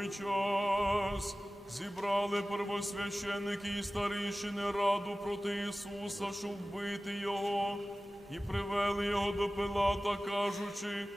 той час зібрали первосвященники і старішини раду проти Ісуса, щоб вбити Його, і привели його до Пилата, кажучи,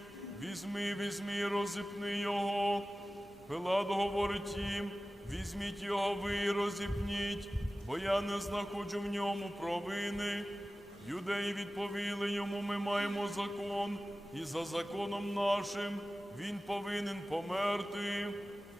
візьми, візьми, розіпни його. Пилат говорить їм, візьміть його ви і розіпніть, бо я не знаходжу в ньому провини. Юдеї відповіли йому, ми маємо закон, і за законом нашим він повинен померти,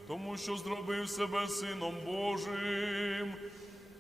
тому що зробив себе сином Божим.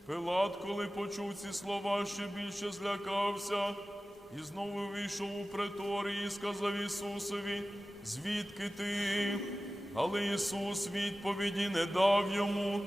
Пилат, коли почув ці слова, ще більше злякався, і знову вийшов у преторії і сказав Ісусові, звідки ти? Але Ісус відповіді не дав йому.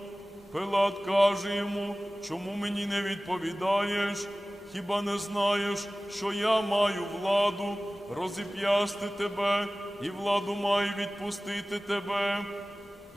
Пилат каже йому, чому мені не відповідаєш? Хіба не знаєш, що я маю владу розіп'ясти тебе і владу маю відпустити тебе?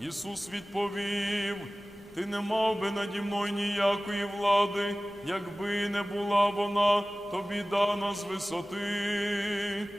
Ісус відповів, ти не мав би наді мною ніякої влади, якби не була вона тобі дана з висоти.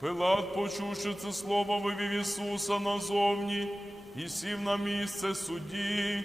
Пилат, почувши це слово, вивів Ісуса назовні і сів на місце судді,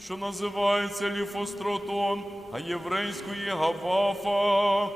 що називається Ліфостротон, а єврейської Гавафа.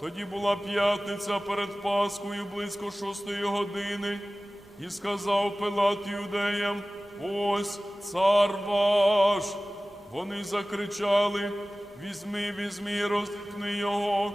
Тоді була п'ятниця перед Пасхою близько шостої години, і сказав Пилат юдеям: Ось цар ваш. Вони закричали: Візьми, візьми, розіпни його.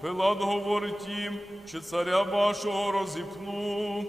Пилат говорить їм, чи царя вашого розіпну.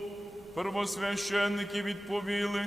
Первосвященники відповіли,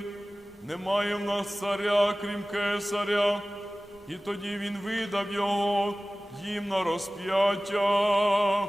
немає в нас царя, крім кесаря. І тоді він видав його їм на розп'яття.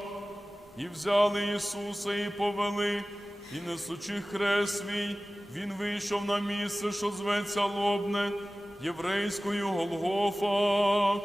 І взяли Ісуса і повели, і несучи хрест свій, він вийшов на місце, що зветься Лобне, єврейською Голгофа.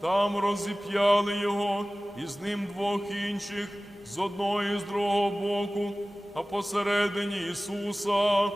Там розіп'яли його, і з ним двох інших з одного і з другого боку, а посередині Ісуса.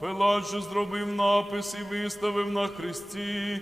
Пилат же зробив напис і виставив на хресті.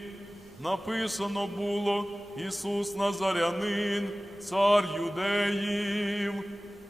Написано було Ісус Назарянин, цар юдеїв.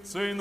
Цей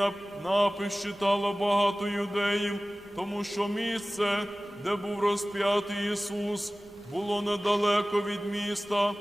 напис читало багато юдеїв, тому що місце, де був розп'ятий Ісус, було недалеко від міста,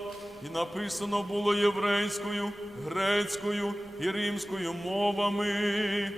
і написано було єврейською, грецькою і римською мовами.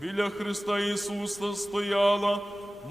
Біля Христа Ісуса стояла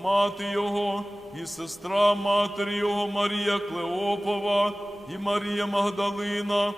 мати Його і сестра матері Його Марія Клеопова і Марія Магдалина.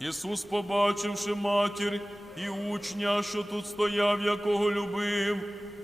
Ісус, побачивши матір і учня, що тут стояв, якого любив,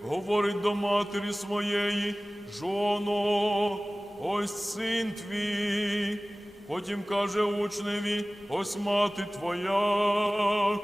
говорить до матері своєї, жоно, ось син твій. Потім каже учневі, ось мати твоя.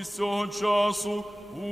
І з цього часу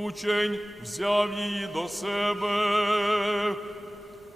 учень взяв її до себе.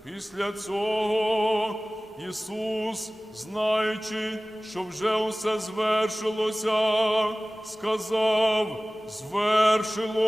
Після цього Ісус, знаючи, що вже усе звершилося, сказав: звершилось,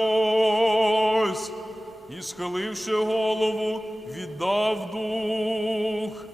і, схиливши голову, віддав дух.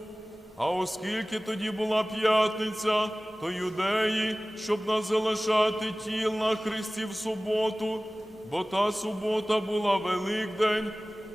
А оскільки тоді була п'ятниця, то юдеї, щоб не залишати тіл на Христі в суботу, бо та субота була Великдень,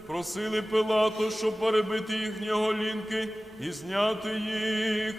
просили Пилату, щоб перебити їхні голінки і зняти їх.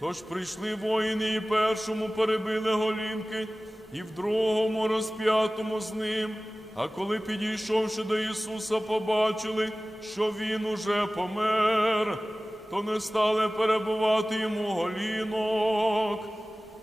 Тож прийшли воїни і першому перебили голінки, і в другому розп'ятому з ним. А коли підійшовши до Ісуса, побачили, що Він уже помер, то не стали перебувати йому голінок.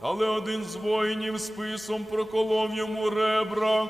Але один з воїнів списом проколов йому ребра,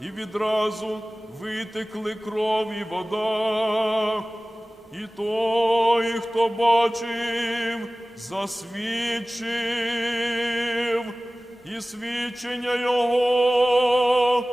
і відразу витекли кров і вода. І той, хто бачив, засвідчив, і свідчення його